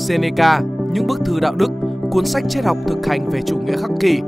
Seneca, những bức thư đạo đức, cuốn sách triết học thực hành về chủ nghĩa khắc kỷ.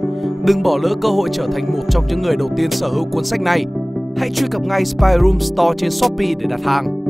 Đừng bỏ lỡ cơ hội trở thành một trong những người đầu tiên sở hữu cuốn sách này. Hãy truy cập ngay Spy Room Store trên Shopee để đặt hàng.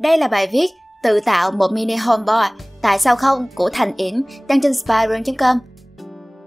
Đây là bài viết Tự tạo một mini home bar Tại sao không của Thành Yến đăng trên spyroom.com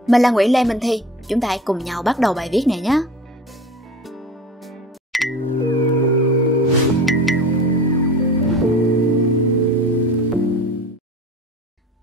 Mình là Nguyễn Lê Minh Thi Chúng ta hãy cùng nhau bắt đầu bài viết này nhé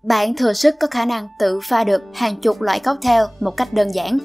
Bạn thừa sức có khả năng tự pha được hàng chục loại cocktail một cách đơn giản.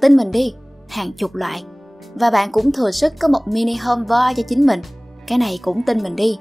Tin mình đi, hàng chục loại. Và bạn cũng thừa sức có một mini home bar cho chính mình. Cái này cũng tin mình đi.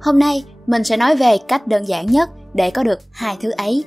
Hôm nay mình sẽ nói về cách đơn giản nhất để có được hai thứ ấy.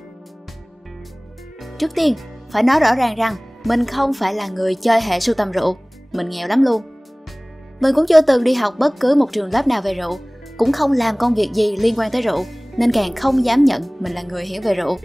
Trước tiên, phải nói rõ ràng rằng mình không phải là người chơi hệ sưu tầm rượu, mình nghèo lắm luôn. Mình cũng chưa từng đi học bất cứ một trường lớp nào về rượu, cũng không làm công việc gì liên quan tới rượu, nên càng không dám nhận mình là người hiểu về rượu.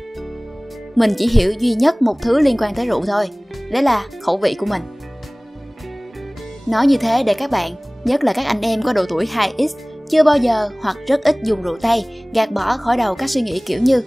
Mình chỉ hiểu duy nhất một thứ liên quan tới rượu thôi, đấy là khẩu vị của mình. Nói như thế để các bạn, nhất là các anh em có độ tuổi 2X, chưa bao giờ hoặc rất ít dùng rượu tây, gạt bỏ khỏi đầu các suy nghĩ kiểu như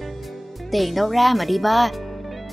Tiền đâu ra mà đi bar,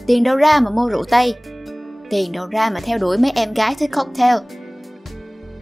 tiền đâu ra mà mua rượu tây, tiền đâu ra mà theo đuổi mấy em gái thích cocktail.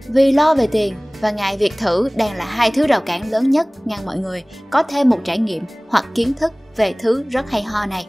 Vì lo về tiền và ngại việc thử đang là hai thứ rào cản lớn nhất ngăn mọi người có thêm một trải nghiệm hoặc kiến thức về thứ rất hay ho này.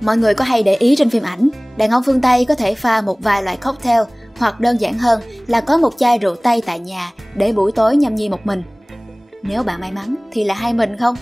Mọi người có hay để ý trên phim ảnh, đàn ông phương Tây có thể pha một vài loại cocktail hoặc đơn giản hơn là có một chai rượu Tây tại nhà để buổi tối nhâm nhi một mình. Nếu bạn may mắn thì là hai mình không?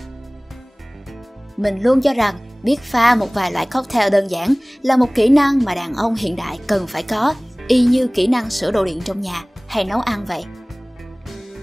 Mình luôn cho rằng biết pha một vài loại cocktail đơn giản là một kỹ năng mà đàn ông hiện đại cần phải có y như kỹ năng sửa đồ điện trong nhà hay nấu ăn vậy.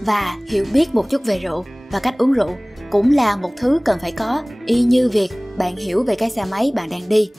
Và hiểu biết một chút về rượu và cách uống rượu cũng là một thứ cần phải có, y như việc bạn hiểu về cái xe máy bạn đang đi.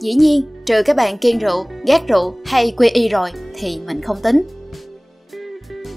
Dĩ nhiên, trừ các bạn kiêng rượu, ghét rượu hay quy y rồi thì mình không tính.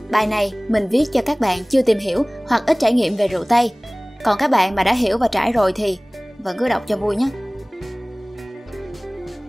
Bài này mình viết cho các bạn chưa tìm hiểu hoặc ít trải nghiệm về rượu Tây. Còn các bạn mà đã hiểu và trải rồi thì vẫn cứ đọc cho vui nhé.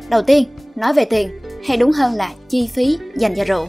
Đầu tiên, nói về tiền hay đúng hơn là chi phí dành cho rượu.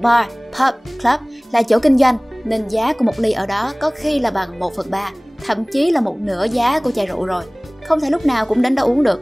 Bar, pub, club là chỗ kinh doanh nên giá của một ly ở đó có khi là bằng 1 phần 3, thậm chí là một nửa giá của chai rượu rồi. Không thể lúc nào cũng đến đó uống được.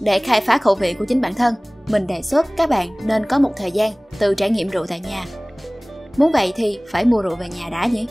Để khai phá khẩu vị của chính bản thân, mình đề xuất các bạn nên có một thời gian tự trải nghiệm rượu tại nhà. Muốn vậy thì phải mua rượu về nhà đã nhỉ?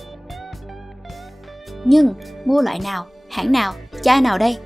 Nhưng mua loại nào, hãng nào, chai nào đây?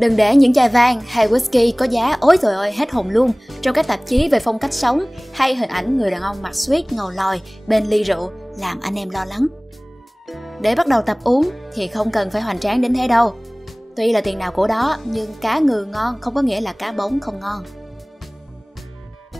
Đừng để những chai vang hay whisky có giá ối rồi ơi hết hồn luôn trong các tạp chí về phong cách sống hay hình ảnh người đàn ông mặc suýt ngầu lòi bên ly rượu làm anh em lo lắng. Để bắt đầu tập uống thì không cần phải hoành tráng đến thế đâu. Tuy là tiền nào của đó nhưng cá ngừ ngon không có nghĩa là cá bóng không ngon.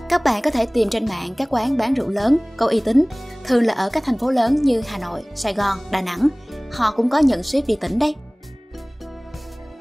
Các bạn có thể tìm trên mạng các quán bán rượu lớn, có uy tín, thường là ở các thành phố lớn như Hà Nội, Sài Gòn, Đà Nẵng. Họ cũng có nhận ship đi tỉnh đấy.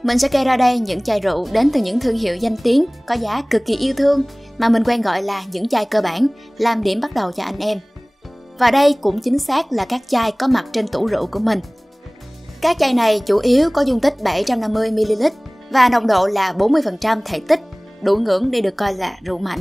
Mình sẽ kê ra đây những chai rượu đến từ những thương hiệu danh tiếng, có giá cực kỳ yêu thương mà mình quen gọi là những chai cơ bản, làm điểm bắt đầu cho anh em. Và đây cũng chính xác là các chai có mặt trên tủ rượu của mình. Các chai này chủ yếu có dung tích 750ml và nồng độ là 40% thể tích, đủ ngưỡng để được coi là rượu mạnh.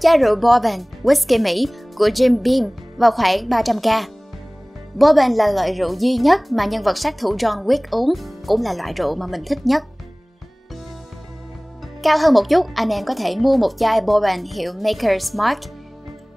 Chai rượu Bourbon, whisky Mỹ của Jim Beam vào khoảng 300k Bourbon là loại rượu duy nhất mà nhân vật sát thủ John Wick uống, cũng là loại rượu mà mình thích nhất. Cao hơn một chút, anh em có thể mua một chai Bourbon hiệu Maker's Mark.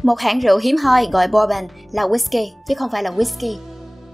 Một hãng rượu hiếm hoi gọi Bourbon là whisky chứ không phải là whisky.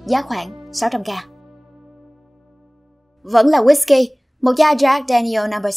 Giá khoảng 600k. Vẫn là whisky, một chai Jack Daniel No. 7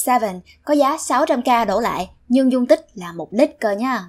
có giá 600k đổ lại, nhưng dung tích là một lít cơ nha.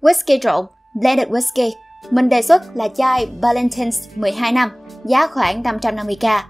Whisky trộn, blended whisky mình đề xuất là chai Valentine's 12 năm, giá khoảng 550k.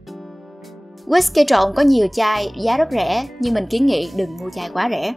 Whisky trộn có nhiều chai giá rất rẻ, nhưng mình kiến nghị đừng mua chai quá rẻ.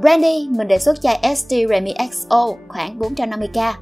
Brandy, mình đề xuất chai ST Remy XO khoảng 450k.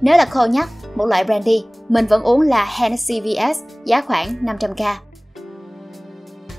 Nếu là khô nhắc, một loại brandy, mình vẫn uống là Hennessy VS, giá khoảng 500k.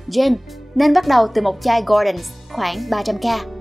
Gin, nên bắt đầu từ một chai Gordon's khoảng 300k.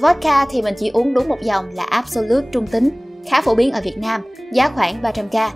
Vodka thì mình chỉ uống đúng một dòng là Absolute trung tính, khá phổ biến ở Việt Nam, giá khoảng 300k.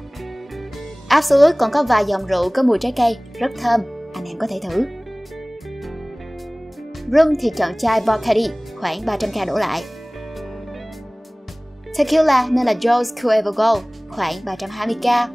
Absolute còn có vài dòng rượu có mùi trái cây, rất thơm, anh em có thể thử. Rum thì chọn chai Bacardi, khoảng 300k đổ lại. Tequila nên là Joe's Cuervo Gold, khoảng 320k.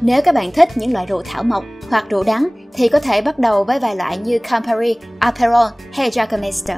Nếu các bạn thích những loại rượu thảo mộc hoặc rượu đắng thì có thể bắt đầu với vài loại như Campari, Aperol hay Jagermeister.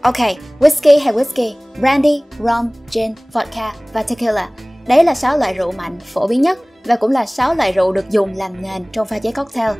Ok, whisky hay whisky, brandy, rum, gin, vodka và tequila. Đấy là 6 loại rượu mạnh phổ biến nhất và cũng là 6 loại rượu được dùng làm nền trong pha chế cocktail.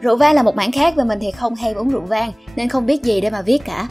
Rượu vang là một mảng khác và mình thì không hay uống rượu vang nên không biết gì để mà viết cả.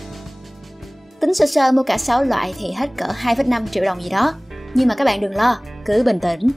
Tính sơ sơ mua cả 6 loại thì hết cỡ 2,5 triệu đồng gì đó. Nhưng mà các bạn đừng lo, cứ bình tĩnh.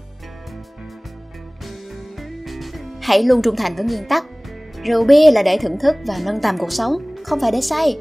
Hãy luôn trung thành với nguyên tắc. Rượu bia là để thưởng thức và nâng tầm cuộc sống, không phải để say.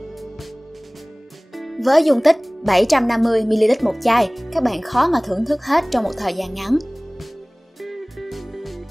Với dung tích 750ml một chai, các bạn khó mà thưởng thức hết trong một thời gian ngắn.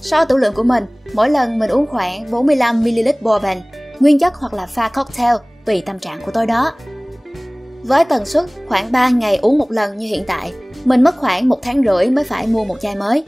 So tủ lượng của mình, mỗi lần mình uống khoảng 45ml bourbon, nguyên chất hoặc là pha cocktail, tùy tâm trạng của tôi đó. Với tần suất khoảng 3 ngày uống một lần như hiện tại, mình mất khoảng một tháng rưỡi mới phải mua một chai mới.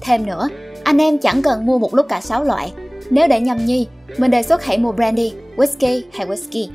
Thêm nữa, anh em chẳng cần mua một lúc cả 6 loại. Nếu để nhâm nhi, mình đề xuất hãy mua brandy, whisky hay whisky.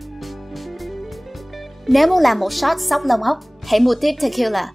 Nếu muốn làm một shot sóc lông ốc, hãy mua tiếp tequila.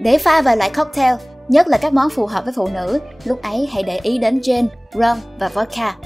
Để pha vài loại cocktail, nhất là các món phù hợp với phụ nữ, lúc ấy hãy để ý đến gin, rum và vodka.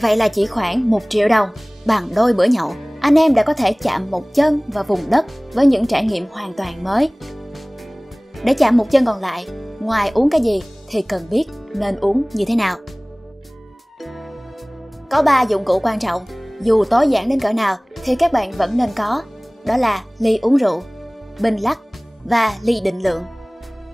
Vậy là chỉ khoảng 1 triệu đồng, bằng đôi bữa nhậu, anh em đã có thể chạm một chân vào vùng đất với những trải nghiệm hoàn toàn mới. Để chạm một chân còn lại, ngoài uống cái gì thì cần biết nên uống như thế nào. Có 3 dụng cụ quan trọng, dù tối giản đến cỡ nào thì các bạn vẫn nên có, đó là ly uống rượu, bình lắc và ly định lượng.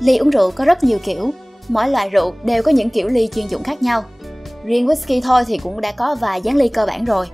Ly uống rượu có rất nhiều kiểu, mỗi loại rượu đều có những kiểu ly chuyên dụng khác nhau. Riêng whisky thôi thì cũng đã có vài dáng ly cơ bản rồi.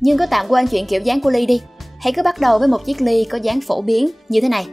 Nhưng cứ tạm quên chuyện kiểu dáng của ly đi, hãy cứ bắt đầu với một chiếc ly có dáng phổ biến như thế này.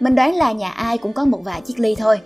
Mình đoán là nhà ai cũng có một vài chiếc ly thôi.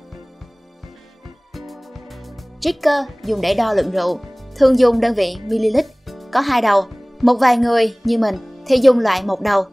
Tricker dùng để đo lượng rượu, thường dùng đơn vị ml, có hai đầu. Một vài người như mình thì dùng loại một đầu.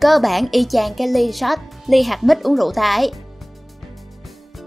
Cơ bản y chang cái ly shot, ly hạt mít uống rượu ta ấy.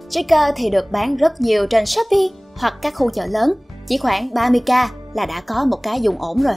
Tricker thì được bán rất nhiều trên Shopee hoặc các khu chợ lớn, chỉ khoảng 30k là đã có một cái dùng ổn rồi.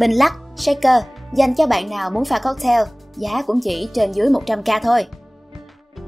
Bình lắc, shaker, dành cho bạn nào muốn pha cocktail, giá cũng chỉ trên dưới 100k thôi.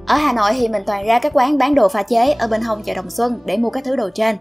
Ở Hà Nội thì mình toàn ra các quán bán đồ pha chế ở bên hông chợ Đồng Xuân để mua các thứ đồ trên.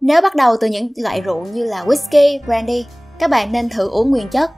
Nếu bắt đầu từ những loại rượu như là whisky, brandy, các bạn nên thử uống nguyên chất.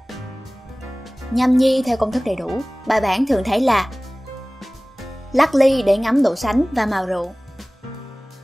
Nhâm nhi theo công thức đầy đủ, bài bản thường thấy là Lắc ly để ngắm độ sánh và màu rượu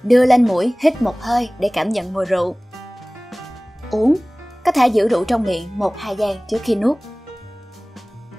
Đưa lên mũi hít một hơi để cảm nhận mùi rượu Uống, có thể giữ rượu trong miệng 1-2 giây trước khi nuốt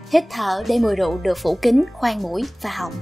hít thở để mùi rượu được phủ kín khoang mũi và họng.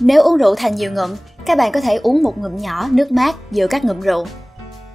Nếu uống rượu thành nhiều ngụm, các bạn có thể uống một ngụm nhỏ nước mát giữa các ngụm rượu.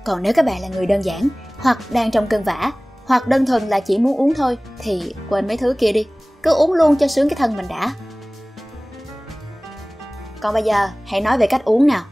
Còn nếu các bạn là người đơn giản, hoặc đang trong cơn vã, hoặc đơn thuần là chỉ muốn uống thôi, thì quên mấy thứ kia đi. Cứ uống luôn cho sướng cái thân mình đã. Còn bây giờ, hãy nói về cách uống nào.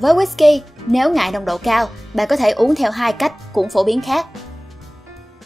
Với whisky, nếu ngại nồng độ cao, bạn có thể uống theo hai cách cũng phổ biến khác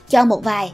cho một vài,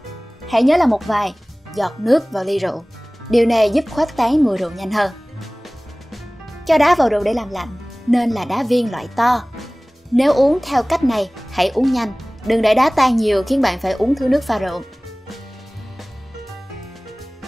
hãy nhớ là một vài, giọt nước vào ly rượu. Điều này giúp khuếch tán mùi rượu nhanh hơn. Cho đá vào rượu để làm lạnh, nên là đá viên loại to. Nếu uống theo cách này, hãy uống nhanh, đừng để đá tan nhiều khiến bạn phải uống thứ nước pha rượu.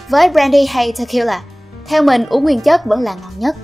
Với brandy hay tequila, theo mình uống nguyên chất vẫn là ngon nhất.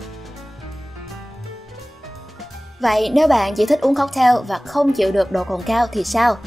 Vậy nếu bạn chỉ thích uống cocktail và không chịu được độ cồn cao thì sao?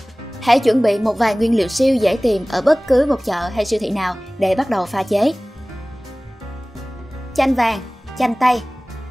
Hãy chuẩn bị một vài nguyên liệu siêu dễ tìm ở bất cứ một chợ hay siêu thị nào để bắt đầu pha chế. Chanh vàng, chanh tây.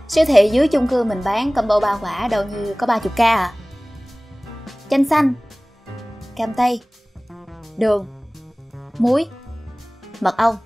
Siêu thị dưới chung cư mình bán combo ba quả đâu như có 30k à. Chanh xanh, cam tây, đường, muối, mật ong,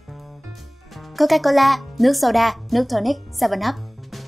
Coca-Cola, nước soda, nước tonic, 7up.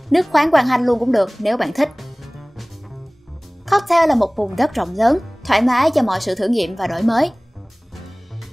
Nước khoáng quang hanh luôn cũng được nếu bạn thích. Cocktail là một vùng đất rộng lớn, thoải mái cho mọi sự thử nghiệm và đổi mới.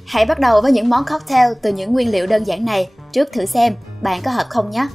Hãy bắt đầu với những món cocktail từ những nguyên liệu đơn giản này trước thử xem bạn có hợp không nhé.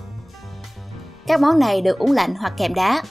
Các món này được uống lạnh hoặc kèm đá.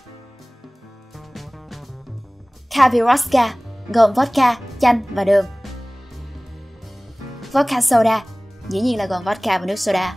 Kaviroska gồm vodka, chanh và đường. Vodka soda dĩ nhiên là gồm vodka và nước soda.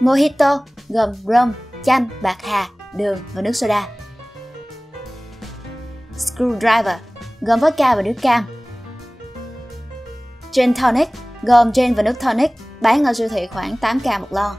Mojito gồm rum, chanh, bạc hà, đường và nước soda. Screwdriver gồm vodka và nước cam. Gin tonic gồm gin và nước tonic bán ở siêu thị khoảng 8k một lon.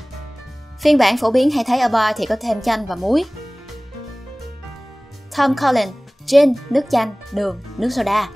Phiên bản phổ biến hay thấy ở bar thì có thêm chanh và muối. Tom Collins, gin, nước chanh, đường, nước soda.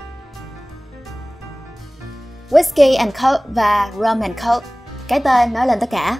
Whiskey and Coke và Rum and Coke, cái tên nói lên tất cả.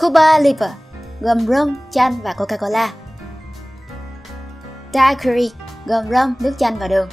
Cuba Libre, gồm rum, chanh và Coca-Cola. Daiquiri, gồm rum, nước chanh và đường.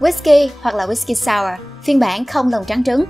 Whisky hoặc là whisky sour, phiên bản không lòng trắng trứng,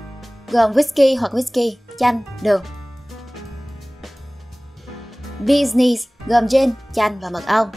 gồm whisky hoặc whisky, chanh, đường. Business gồm gin, chanh và mật ong.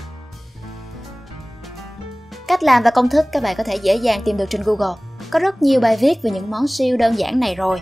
Cách làm và công thức các bạn có thể dễ dàng tìm được trên Google. Có rất nhiều bài viết về những món siêu đơn giản này rồi.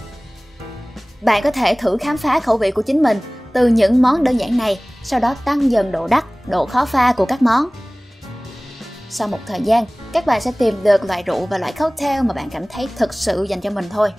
Bạn có thể thử khám phá khẩu vị của chính mình từ những món đơn giản này, sau đó tăng dần độ đắt, độ khó pha của các món. Sau một thời gian, các bạn sẽ tìm được loại rượu và loại cocktail mà bạn cảm thấy thực sự dành cho mình thôi.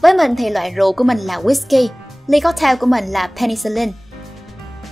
Với mình thì loại rượu của mình là whisky, ly cocktail của mình là penicillin.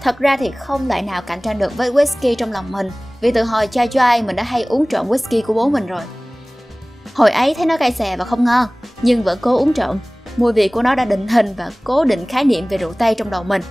Thật ra thì không loại nào cạnh tranh được với whisky trong lòng mình, vì từ hồi trai trai mình đã hay uống trộm whisky của bố mình rồi. Hồi ấy thấy nó cay xè và không ngon, nhưng vẫn cố uống trộm. Mùi vị của nó đã định hình và cố định khái niệm về rượu Tây trong đầu mình.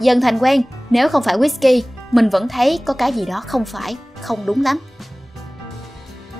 Dần thành quen, nếu không phải whisky, mình vẫn thấy có cái gì đó không phải, không đúng lắm.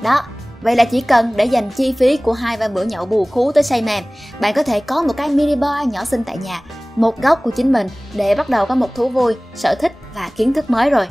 Đó, vậy là chỉ cần để dành chi phí của hai ba bữa nhậu bù khú tới say mềm, bạn có thể có một cái mini bar nhỏ xinh tại nhà, một góc của chính mình để bắt đầu có một thú vui, sở thích và kiến thức mới rồi.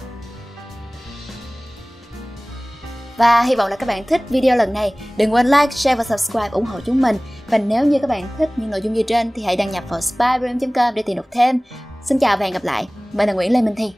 Và hy vọng là các bạn thích video lần này. Đừng quên like, share và subscribe ủng hộ chúng mình. Và nếu như các bạn thích những nội dung như trên thì hãy đăng nhập vào spyroom.com để tìm đọc thêm. Xin chào và hẹn gặp lại. Mình là Nguyễn Lê Minh Thi.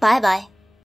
Bye bye.